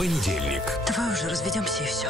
Понедельник. Давай уже разведемся и все.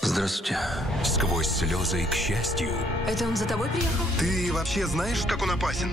Здравствуйте. Сквозь слезы к счастью. Это он за тобой приехал? Ты вообще знаешь, как он опасен?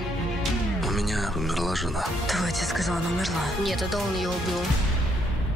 У меня умерла жена. Твой отец сказал, она умерла. Нет, это он ее убил.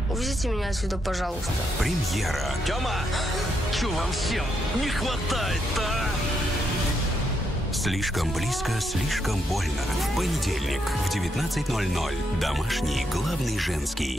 Увезите меня отсюда, пожалуйста. Премьера. Тёма, чё вам всем не хватает-то, а? Слишком близко, слишком больно. В понедельник в 19.00. Домашний главный женский.